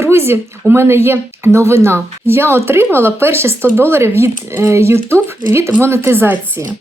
Друзі, у мене є новина. Я отримала перші 100 доларів від е, YouTube від монетизації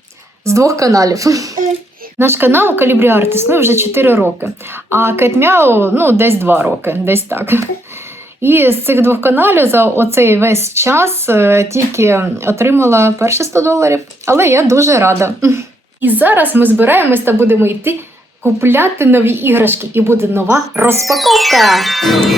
з двох каналів. Наш канал Калібрі Арт існує вже 4 роки, а Кетмяу ну, десь 2 роки, десь так. І з цих двох каналів за оцей весь час е, тільки отримала перші 100 доларів. Але я дуже рада. І зараз ми збираємось та будемо йти купляти нові іграшки, і буде нова розпаковка.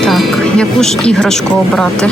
Так, яку ж іграшку обрати?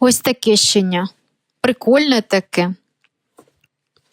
Ось таке щеня. Прикольне таке.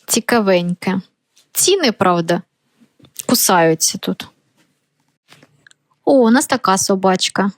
Цікавеньке. Ціни, правда, кусаються тут. О, у нас така собачка.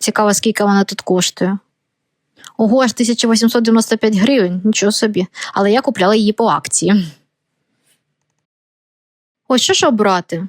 Цікаво, скільки вона тут коштує. Ого, аж 1895 гривень, нічого собі. Але я купляла її по акції. Ось що ж обрати?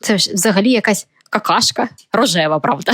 Це взагалі якась какашка, рожева, правда.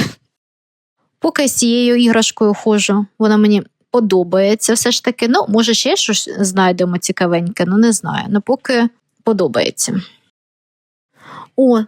Поки з цією іграшкою ходжу, вона мені подобається все ж таки. Ну, може, ще щось знайдемо цікавеньке, ну не знаю. Ну, поки подобається. О,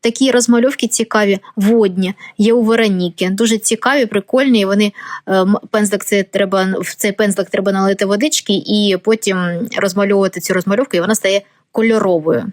такі розмальовки цікаві, водні, є у Вероніки. Дуже цікаві, прикольні. і Вони е, пензлик це треба в цей пензлик треба налити водички і потім розмальовувати цю розмальовку, і вона стає кольоровою.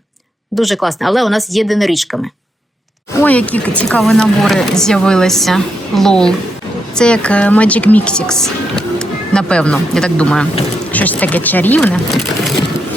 Дуже класно, але у нас є єдиноріжками. Ой, які цікаві набори з'явилися. Лол. Це як е, Magic Mixix. Напевно, я так думаю. Щось таке чарівне.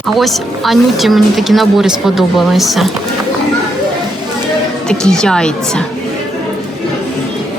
А ось Анюті мені такі набори сподобалися. Такі яйця.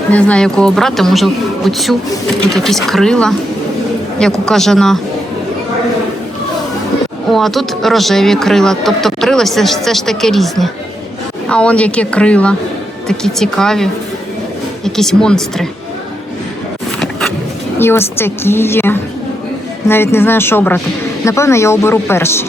Не знаю, яку обрати, може оцю, тут якісь крила, як у кажана. О, а тут рожеві крила. Тобто крила все ж, все ж таки різні. А он які крила, такі цікаві, якісь монстри. І ось такі є. Навіть не знаю, що обрати. Напевно, я оберу перший.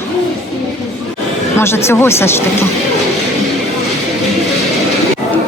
Може, цього все ж таки.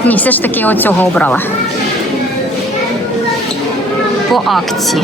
Ні, все ж таки я оцього обрала. По акції.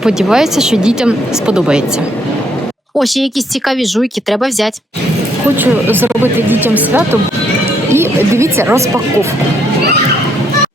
Сподіваюся, що дітям сподобається. О, ще якісь цікаві жуйки, треба взяти. Хочу зробити дітям свято і дивіться розпаковку.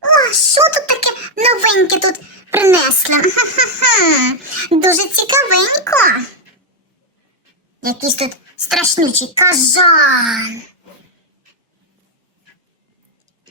О, що тут таке новеньке тут принесли? Хм, Дуже цікавенько. Якийсь тут страшнючий кажан.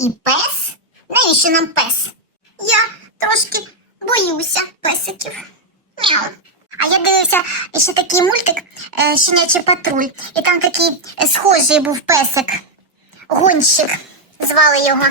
І пес? Навіщо нам пес? Я трошки боюся песиків. Мяу. А я дивився ще такий мультик е, Щенячий патруль. І там такий схожий був песик. Гонщик звали його.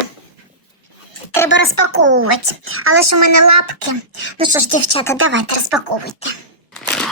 Треба розпаковувати. Але ж у мене лапки. Ну що ж, дівчата, давайте розпаковуйте.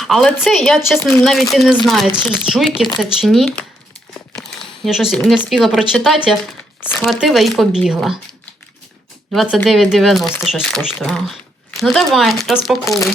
Але це я чесно навіть і не знаю, чи жуйки це чи ні. Я щось не встигла прочитати, я схватила і побігла. 29,90 щось коштує. Ну давай, розпаковуй.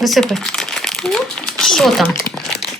Висипай. Що там?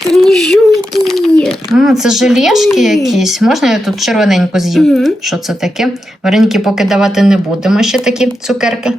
Жуйки. А, це желешки якісь. Можна я тут червоненько з'їм? Що це таке? Вареники поки давати не будемо ще такі цукерки.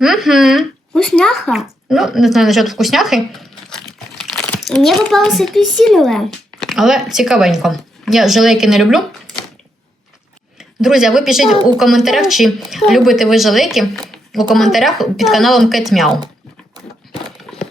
Угу. Вкусняха. Ну, не знаю насчет вкусняхи, Мне попалась апельсиновая. Але цікавенько. Я желейки не люблю. Друзі, а ви пишіть у коментарях, чи любите ви желейки у коментарях під каналом Кетмяу.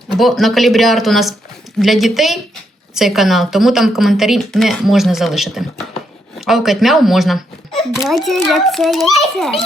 Бо на калібрі арт у нас для дітей цей канал, тому там коментарі не можна залишити. А у Кетмяу можна. Давайте яйце, яйце.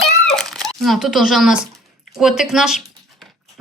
Ну, тут вже у нас котик наш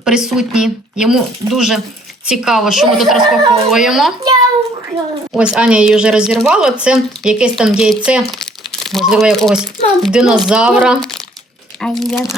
присутній. Йому дуже цікаво, що ми тут розпаковуємо. Ось Аня її вже розірвала. Це якесь там яйце, можливо, якогось динозавра.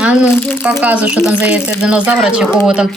А ну, показуй, що там за яйце динозавра чи кого там.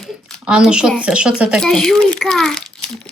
А ну, що це, що це Це таке? жуйка.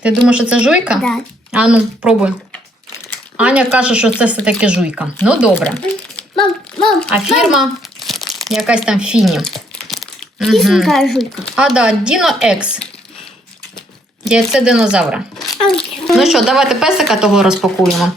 Ти думаєш, що це жуйка? Да. А ну, пробуй. Аня каже, що це все-таки жуйка. Ну, добре. Мам, мам, А фірма якась там фіні. кисленькая жуйка. А, да, Діно Екс. Яйце динозавра. Ну що, давайте песика того розпакуємо.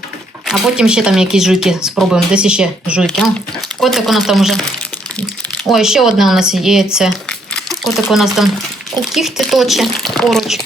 А потім ще там якісь жуйки спробуємо. Десь ще жуйки. О, котик у нас там уже. Ой, ще одне у нас є яйце. Котик у нас там кігті точе поруч.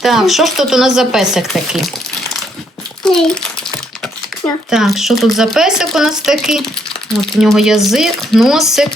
Так, що ж тут у нас за песик такий? Так, що тут за песик у нас такий? От у нього язик, носик.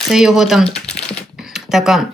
Це його там така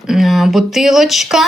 бутилочка.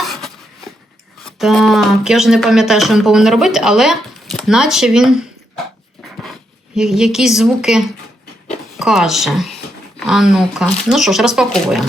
Так, я вже не пам'ятаю, що він повинен робити, але наче він якісь звуки каже. А ну-ка. Ну що ж, розпаковуємо.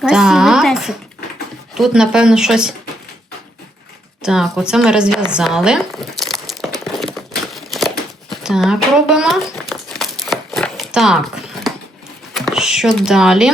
Так. Тут, напевно, щось. Так, оце ми розв'язали. Так, робимо. Так. Що далі?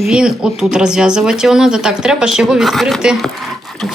Він отут розв'язувати його треба. Так, треба ж його відкрити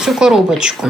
цю коробочку.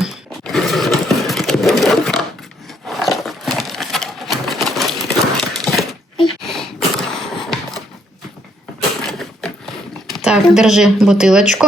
Так, держи бутилочку.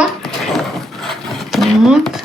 Так.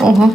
Ого.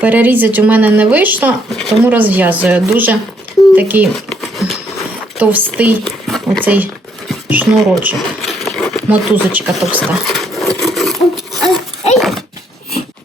Перерізати у мене не вийшло, тому розв'язую. Дуже такий товстий оцей шнурочок. Мотузочка товста.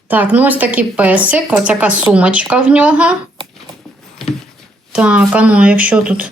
Так, ну ось такий песик, ось така сумочка в нього. Так, а ну, якщо тут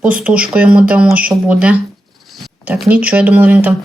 пустушку йому дамо, що буде? Так, нічого, я думала, він там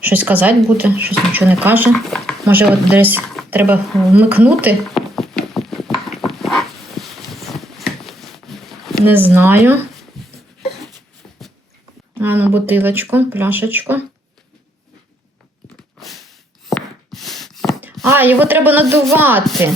щось казати буде, щось нічого не каже. Може, от десь треба вмикнути. Не знаю. А ну, бутилочку, пляшечку. А, його треба надувати.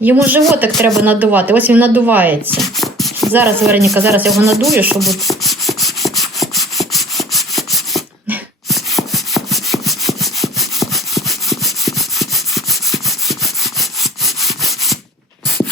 Йому животик треба надувати. Ось він надувається. Зараз, Вероніка, зараз його надую, щоб.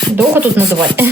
Довго тут надувати.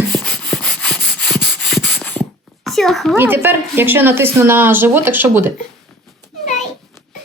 все, І тепер, якщо я натисну на животик, що буде?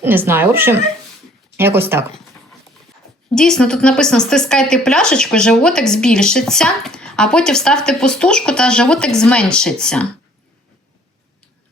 Не знаю. В общем, якось так. Дійсно, тут написано: стискайте пляшечку, животик збільшиться, а потім ставте пустушку та животик зменшиться.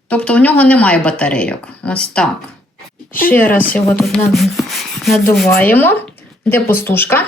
Тобто у нього немає батарейок. Ось так. Ще раз його тут надуваємо. Де пустушка?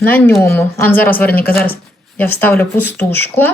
На ньому. А зараз, Верніка, зараз я вставлю пустушку.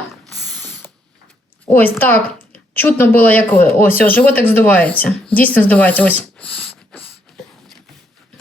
Ось так. Чутно було, як ось, ось животик здувається. Дійсно здувається. Ось.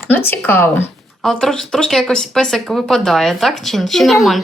Ну, цікаво. Але трош, трошки якось песик випадає, так? Чи, чи нормально?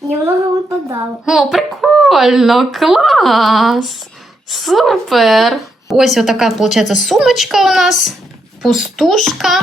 Немного выпадало. О, прикольно! Клас! Супер! Ось отака, виходить, сумочка у нас, пустушка,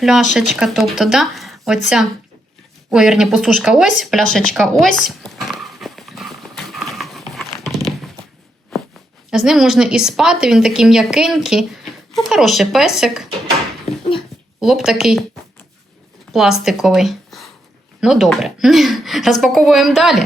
пляшечка, тобто, да? Оця. Ой, верні, пустушка ось, пляшечка ось. З ним можна і спати, він такий м'якенький. Ну, хороший песик. Лоб такий пластиковий. Ну, добре. Розпаковуємо далі.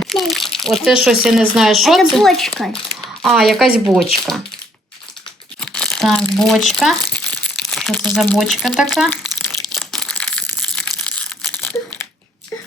Оце щось я не знаю, що Это це. бочка. А, якась бочка. Так, бочка. Що це за бочка така?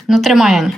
Ну, тримай, Аня.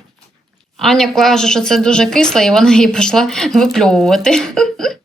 Аня каже, що це дуже кисло, і вона її пішла випльовувати.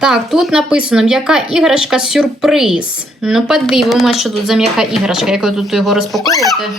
Так, тут написано м'яка іграшка сюрприз. Ну, подивимося, що тут за м'яка іграшка, як ви тут його розпаковуєте.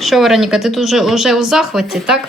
Що, Вероніка, ти тут вже, вже у захваті, так?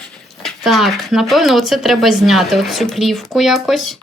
Так, напевно, оце треба зняти, оцю плівку якось.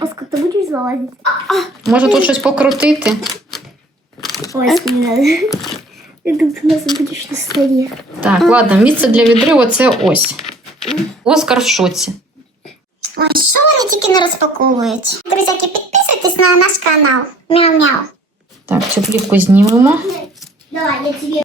Оскар, ты будешь залазить? Може тут щось покрутити? Ой, не надо. Я думаю, ты у нас будешь на столе. Так, ладно, місце для відриву це ось. Оскар в шоці. Ой, що вони тільки не розпаковують? Друзяки, підписуйтесь на наш канал. Мяу-мяу. Так, цю плівку знімемо. Давай, я тебе.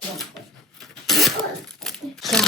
Так.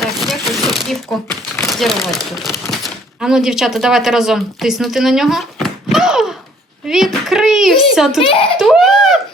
Так, же цю плівку зірвати тут? А ну, дівчата, давайте разом тиснути на нього. О, відкрився! Тут хто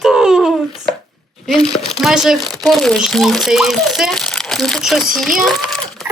тут? Він майже порожній це яйце. Ну тут щось є.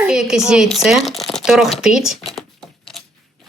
Є якесь яйце. Торохтить.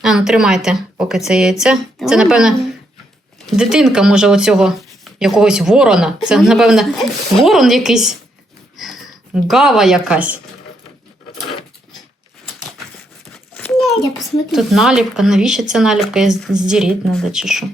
А, ну тримайте, поки це яйце. Це, напевно, дитинка, може, оцього якогось ворона. Це, напевно, ворон якийсь. Гава якась. Я посмотрю. Тут наліпка, навіщо ця наліпка? Здіріть треба чи що?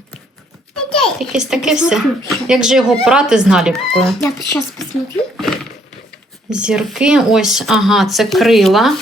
Якесь таке все. Як же його прати з наліпкою? Я сейчас посмотрю. Зірки, ось, ага, це крила.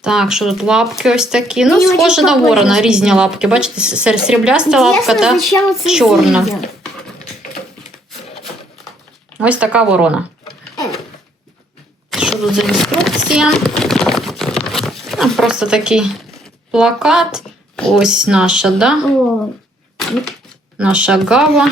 Так, що тут лапки ось такі. Ну, Мені схоже на ворона, різні лапки. Бачите, срібляста лапка та зачем чорна. Ось така ворона. Що тут за інструкція? А, просто такий плакат. Ось наша, да? Наша гава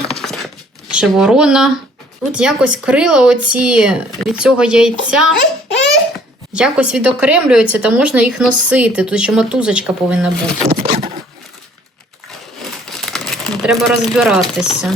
чи ворона. Тут якось крила оці від цього яйця якось відокремлюються, та можна їх носити. Тут ще мотузочка повинна бути. Треба розбиратися.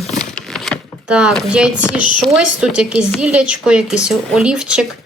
Так, в яйці щось, тут якесь зіллячко, якийсь олівчик.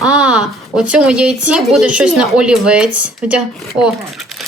А, у цьому яйці буде щось на олівець. О,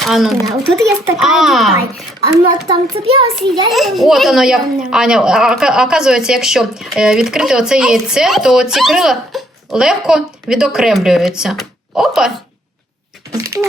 а ну. да, вот тут есть такая А. деталь. Она там цеплялась, и я ее... От воно як. Аня, а- оказується, якщо е, відкрити оце яйце, то ці крила легко відокремлюються. Опа!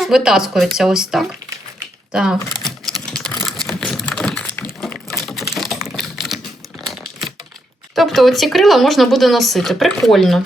Витаскуються ось так. Так. Тобто оці крила можна буде носити. Прикольно.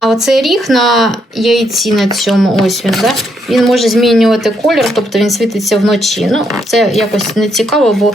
А оцей ріг на яйці на цьому ось він, да? Він може змінювати колір, тобто він світиться вночі. Ну, це якось не цікаво, бо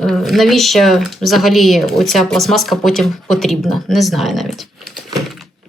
е, навіщо взагалі оця пластмаска потім потрібна? Не знаю навіть.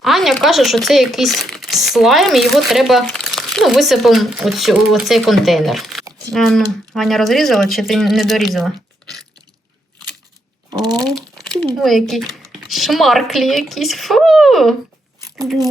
Аня каже, що це якийсь слайм, і його треба ну, висипемо у оцей контейнер. А, ну, Аня розрізала чи ти не дорізала? О, Ой, які шмарклі якісь. Фу,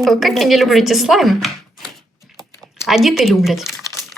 як я не люблю ці слайми. А діти люблять.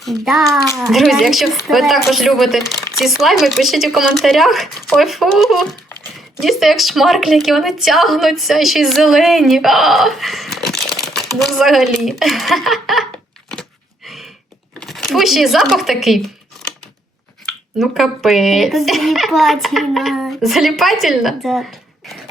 Да. Друзі, якщо ви також любите ці слайми, пишіть у коментарях. Ой, фу. Дійсно, як шмаркліки, вони тягнуться, ще й зелені. А! Ну, взагалі. Фу, ще й запах такий. Ну, капець. Это залипательно. Заліпательно. Да.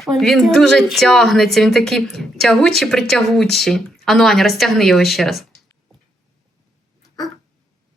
Він дуже тягнеться, він такий тягучий притягучий. Ану, Аня, розтягни його ще раз.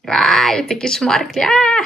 Ай, такі шмарклі. А!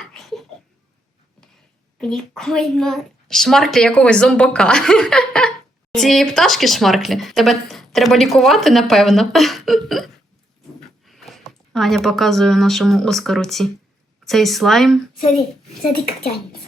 Прикольно. Шмарклі якогось зомбака. Цієї пташки шмарклі. Тебе треба лікувати, напевно. Аня показує нашому Оскару ці. Цей слайм. Смотри, смотри, как тянется.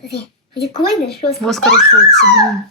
Смотри, прикольно, что В Оскару шоці.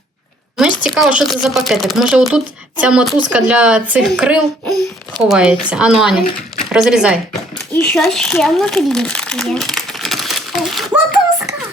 Мені ж цікаво, що це за пакетик. Може, отут ця мотузка для цих крил ховається. Ану, Аня, розрізай. Еще с чем внутри? Мотузка!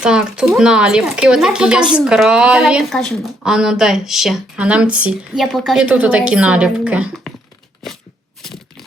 Так, тут наліпки, Давай отакі покажем. Давай яскраві. покажем. А ну дай ще, а нам ці. Я покажу. І тут отакі наліпки.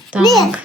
Так,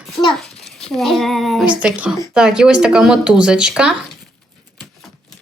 ось такі. Так, і ось така мотузочка.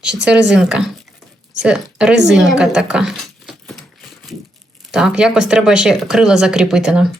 Чи це резинка? Це резинка така. Так, якось треба ще крила закріпити нам.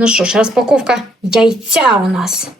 Ну що ж, розпаковка яйця у нас.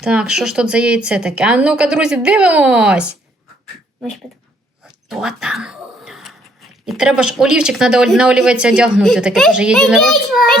Так, що ж тут за яйце таке? А ну-ка, друзі, дивимось! Хто там? І треба ж олівчик треба на олівець одягнути. Таке теж єдине.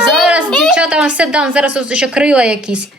Зараз, дівчата, вам все дам. Зараз ще крила якісь.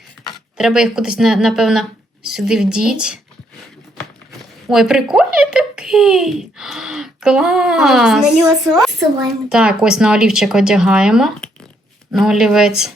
Треба їх кудись, напевно, сюди вдіть. Ой, прикольний такий. Клас! Так, ось на олівчик одягаємо. На олівець.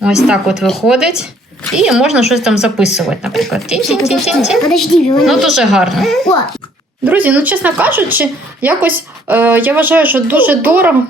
Ось так от виходить. І можна щось там записувати, наприклад. Подожди, Ну, дуже гарно. Друзі, ну чесно кажучи, якось е, я вважаю, що дуже дорого.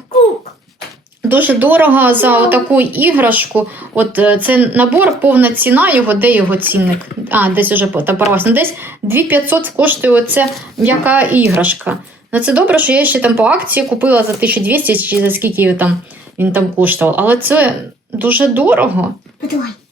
Дуже дорого за таку іграшку. От е, це набор, повна ціна його, де його цінник? А, десь уже по- порвався. Ну, десь 2500 коштує оця м'яка іграшка. Ну це добре, що я ще там по акції купила за 1200 чи за скільки там він там коштував. Але це дуже дорого.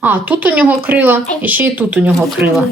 А, тут у нього крила, і ще й тут у нього крила.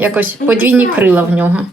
Якось подвійні крила в нього.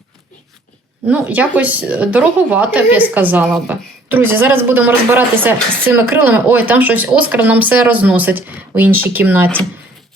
Ну, якось дороговато, б я сказала би. Друзі, зараз будемо розбиратися з цими крилами. Ой, там щось Оскар нам все розносить у іншій кімнаті.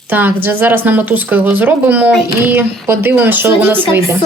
Так, зараз на мотузку його зробимо і подивимося, що у нас вийде.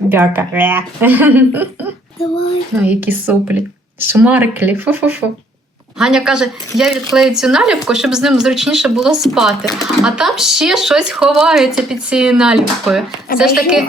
Бяка. Давай. Ой, які соплі. Шмарклі. Фу-фу-фу. Ганя каже, я відклею цю наліпку, щоб з ним зручніше було спати. А там ще щось ховається під цією наліпкою. Все ж таки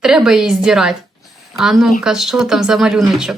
треба її здирати. А ну-ка, що там за малюночок?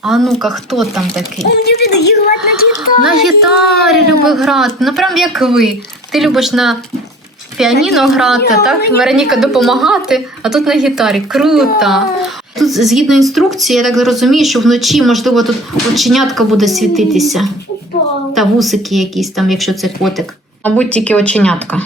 А ну-ка, хто там такий? Он любит играть на гитаре. На гітарі любить грати. Ну прям як ви. Ти любиш на піаніно грати, так? Вероніка допомагати, а тут на гітарі. Круто. Тут згідно інструкції, я так розумію, що вночі, можливо, тут оченятка буде світитися. Та вусики якісь там, якщо це котик. Мабуть, тільки оченятка.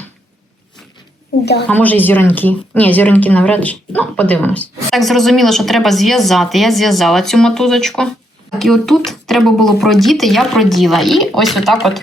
Да. А може і зіроньки. Ні, зіроньки навряд чи. Ну, подивимось. Так зрозуміло, що треба зв'язати. Я зв'язала цю мотузочку. Так, і отут треба було продіти, я проділа. І ось отак от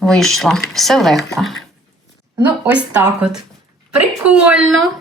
вийшло. Все легко. Ну, ось так от. Прикольно.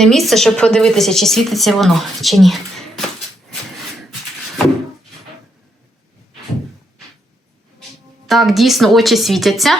Це місце, щоб подивитися, чи світиться воно, чи ні. Так, дійсно, очі світяться.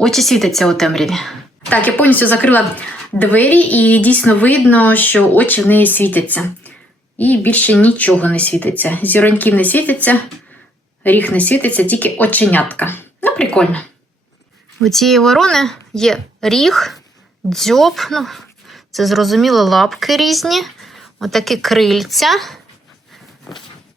Очі світяться у темряві. Так, я повністю закрила двері, і дійсно видно, що очі в неї світяться. І більше нічого не світиться. Зіроньки не світяться, ріг не світиться, тільки оченятка. Ну, прикольно. У цієї ворони є ріг, дзьоб, ну, це зрозуміло, лапки різні, отакі крильця.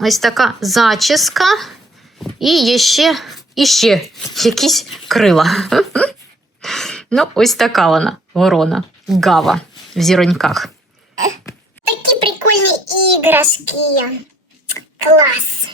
Ось така зачіска. І є ще, і ще якісь крила. Ну, ось така вона, ворона, гава в зіроньках. Такі прикольні іграшки. Клас.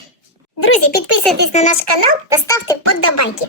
Друзі, підписуйтесь на наш канал та ставте подобайки.